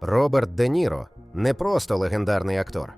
Роберт Де Ніро не просто легендарний актор.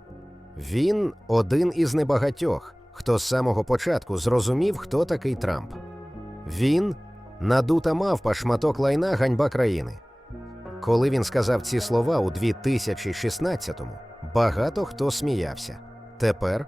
Він один із небагатьох, хто з самого початку зрозумів, хто такий Трамп. Він надута мавпа шматок лайна ганьба країни. Коли він сказав ці слова у 2016-му, багато хто сміявся. Тепер,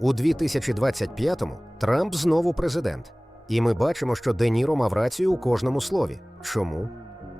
у 2025-му, Трамп знову президент. І ми бачимо, що Де Ніро мав рацію у кожному слові. Чому?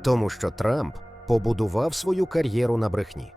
Тому що Трамп побудував свою кар'єру на брехні.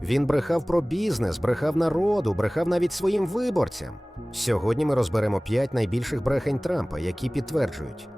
Він брехав про бізнес, брехав народу, брехав навіть своїм виборцям. Сьогодні ми розберемо п'ять найбільших брехень Трампа, які підтверджують,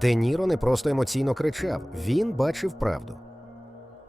Де Ніро не просто емоційно кричав, він бачив правду.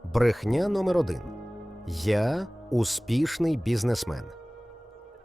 Брехня номер один: Я успішний бізнесмен.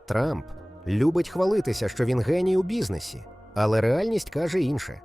Трамп любить хвалитися, що він геній у бізнесі, але реальність каже інше.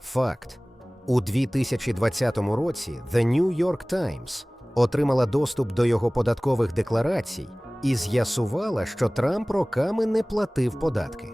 Факт. У 2020 році The New York Times отримала доступ до його податкових декларацій і з'ясувала, що Трамп роками не платив податки.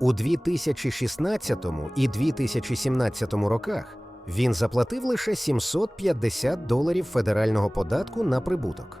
У 2016 і 2017 роках він заплатив лише 750 доларів федерального податку на прибуток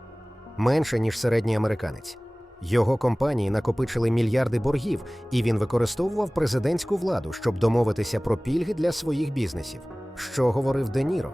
менше ніж середній американець. Його компанії накопичили мільярди боргів, і він використовував президентську владу, щоб домовитися про пільги для своїх бізнесів. Що говорив Де Ніро?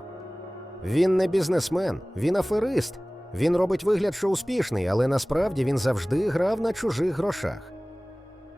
Він не бізнесмен, він аферист. Він робить вигляд, що успішний, але насправді він завжди грав на чужих грошах.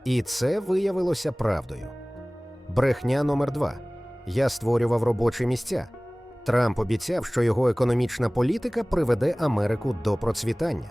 І це виявилося правдою. Брехня номер два: я створював робочі місця. Трамп обіцяв, що його економічна політика приведе Америку до процвітання.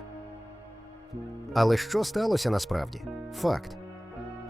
Але що сталося насправді? Факт.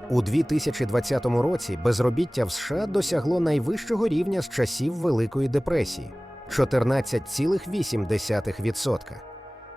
У 2020 році безробіття в США досягло найвищого рівня з часів Великої депресії 14,8%.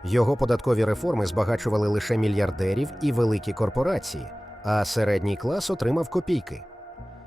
Його податкові реформи збагачували лише мільярдерів і великі корпорації, а середній клас отримав копійки.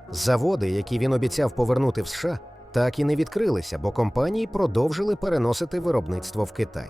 Заводи, які він обіцяв повернути в США, так і не відкрилися, бо компанії продовжили переносити виробництво в Китай.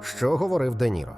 Що говорив Де Ніро?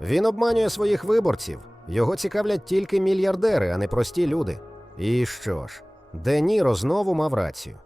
Він обманює своїх виборців. Його цікавлять тільки мільярдери, а не прості люди. І що ж, Де Ніро знову мав рацію.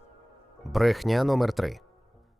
Брехня номер три.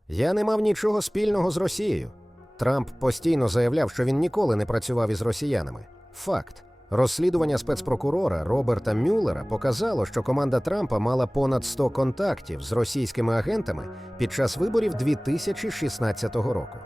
Я не мав нічого спільного з Росією. Трамп постійно заявляв, що він ніколи не працював із росіянами. Факт. Розслідування спецпрокурора Роберта Мюллера показало, що команда Трампа мала понад 100 контактів з російськими агентами під час виборів 2016 року.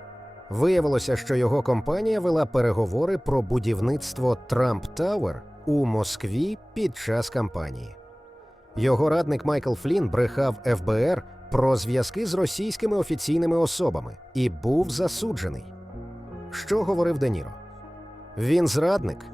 Виявилося, що його компанія вела переговори про будівництво Трамп Тауер у Москві під час кампанії. Його радник Майкл Флін брехав ФБР про зв'язки з російськими офіційними особами і був засуджений. Що говорив Де Ніро? Він зрадник.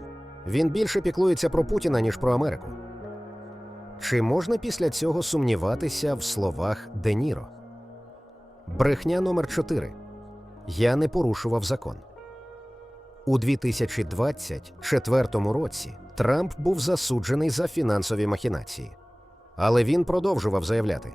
Він більше піклується про Путіна, ніж про Америку. Чи можна після цього сумніватися в словах Де Ніро? Брехня номер 4 Я не порушував закон. У 2024 році Трамп був засуджений за фінансові махінації. Але він продовжував заявляти: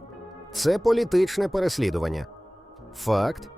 це політичне переслідування. Факт.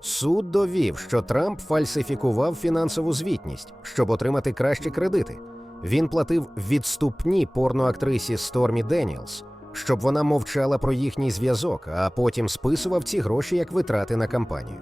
Суд довів, що Трамп фальсифікував фінансову звітність, щоб отримати кращі кредити. Він платив відступні порноактрисі Стормі Деніелс, щоб вона мовчала про їхній зв'язок, а потім списував ці гроші як витрати на кампанію.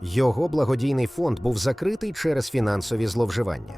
Його благодійний фонд був закритий через фінансові зловживання.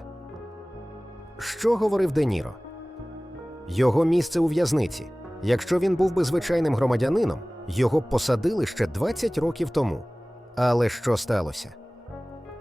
Що говорив Де Ніро? Його місце у в'язниці. Якщо він був би звичайним громадянином, його посадили ще 20 років тому. Але що сталося?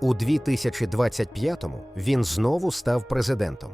У 2025-му він знову став президентом.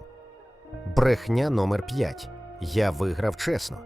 Брехня номер 5 Я виграв чесно.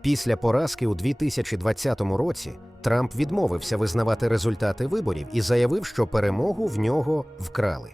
Після поразки у 2020 році Трамп відмовився визнавати результати виборів і заявив, що перемогу в нього вкрали.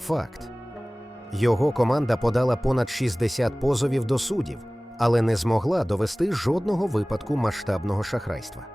Факт. Його команда подала понад 60 позовів до судів, але не змогла довести жодного випадку масштабного шахрайства.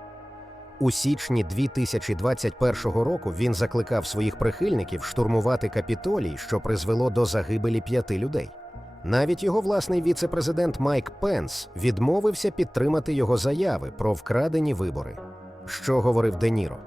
У січні 2021 року він закликав своїх прихильників штурмувати капітолій, що призвело до загибелі п'яти людей. Навіть його власний віце-президент Майк Пенс відмовився підтримати його заяви про вкрадені вибори. Що говорив Де Ніро?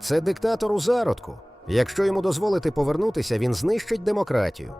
Це диктатор у зародку. Якщо йому дозволити повернутися, він знищить демократію.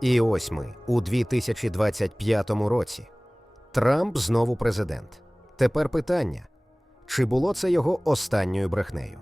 І ось ми у 2025 році. Трамп знову президент. Тепер питання: Чи було це його останньою брехнею?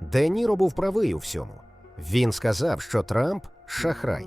Де Ніро був правий у всьому. Він сказав, що Трамп шахрай.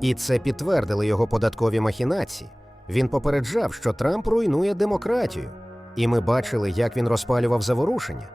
І це підтвердили його податкові махінації. Він попереджав, що Трамп руйнує демократію. І ми бачили, як він розпалював заворушення.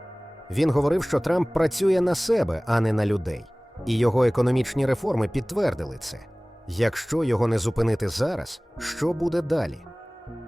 Він говорив, що Трамп працює на себе, а не на людей. І його економічні реформи підтвердили це. Якщо його не зупинити зараз, що буде далі?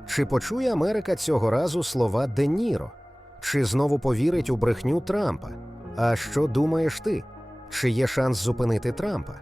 Чи почує Америка цього разу слова Де Ніро? Чи знову повірить у брехню Трампа? А що думаєш ти? Чи є шанс зупинити Трампа?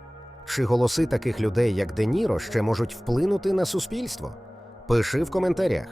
Чи голоси таких людей, як Де Ніро, ще можуть вплинути на суспільство? Пиши в коментарях.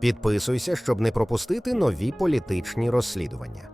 Підписуйся, щоб не пропустити нові політичні розслідування.